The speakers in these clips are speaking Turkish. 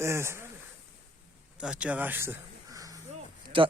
Evet. Datça kaçtı. Da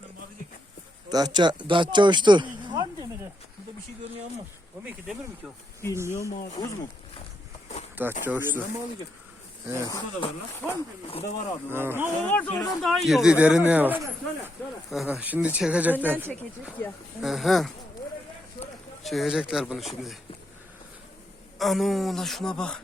Datça, Datça uçtu. Var mı demiri? Burada bir şey görünüyor ama. O mu ki demir mi ki o? Bilmiyorum abi. Buz mu? Datça uçtu. Ben mi alacağım? Evet. Burada da var lan. Var mı demiri? Burada var abi. Var. Ha o varsa oradan daha iyi. Girdi derinliğe bak. Aha, şimdi çekecekler. Önden çekecek ya. Aha. Çekecekler bunu şimdi. Ano la şuna bak.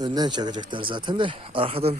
Önden çekecekler zaten de arkadan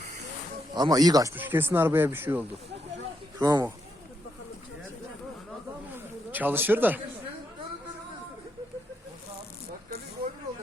ama iyi kaçmış. Kesin arabaya bir şey oldu. Şuna bak. Çalışır da.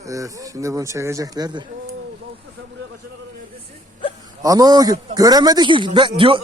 Evet, şimdi bunu çekeceklerdi. Ano gö- göremedi ki. Ben, diyor,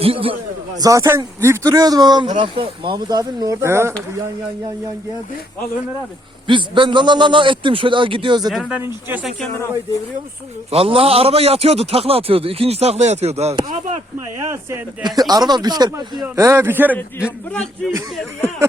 di- di- zaten deyip duruyordu babam. tarafta Mahmut abinin orada He. başladı. Yan yan yan yan geldi. Al Ömer abi. Biz ben la la la la ettim şöyle "Aa, gidiyoruz dedim. Nereden inciteceksen kendin al. Arabayı deviriyor musun? Vallahi araba yatıyordu, takla atıyordu. İkinci takla yatıyordu abi. Abartma ya sen de. Araba İkinci bir kere- bakma He, bir kere- bir- Bırak şu işleri ya.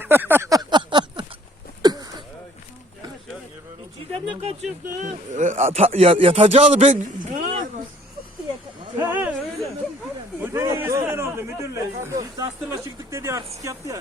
ta- ya- yatacağı ben Ha? Öyle. Müdürle yüzünden oldu müdürle. Biz Duster'la çıktık dedi artistik yaptı ya.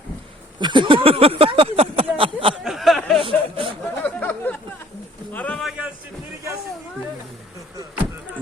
Araba gelsin, biri gelsin.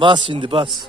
bas şimdi bas.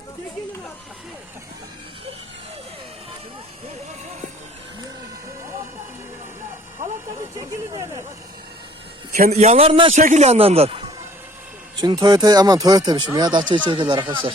Kendi yanlarından çekil yanlarından. Şimdi Toyota'yı aman Toyota demişim ya Dacia'yı çekildi arkadaşlar.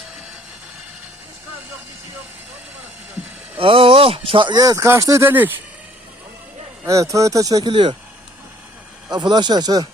Oo, şa- evet kaçtı delik. Evet Toyota çekiliyor. Ha, Flash aç ha.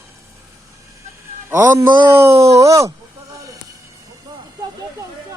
Anno.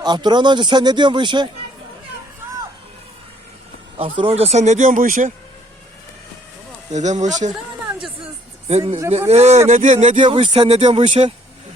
Abdurrahman Hoca sen ne diyorsun bu işe? Abdurrahman Hoca sen ne diyorsun bu işe? Neden bu işe? Abdurrahman amcasınız. Ne, ne, ne, ne, ne diyor ne diyor bu iş sen ne diyorsun bu işe?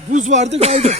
Buz vardı kaydı.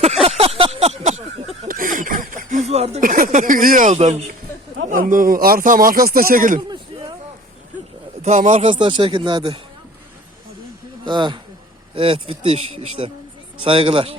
Buz vardı kaydı. İyi oldu. Tamam. Ar tamam arkası da çekelim. Tamam arkası da çekilin hadi. Ha. Evet bitti iş işte. Saygılar.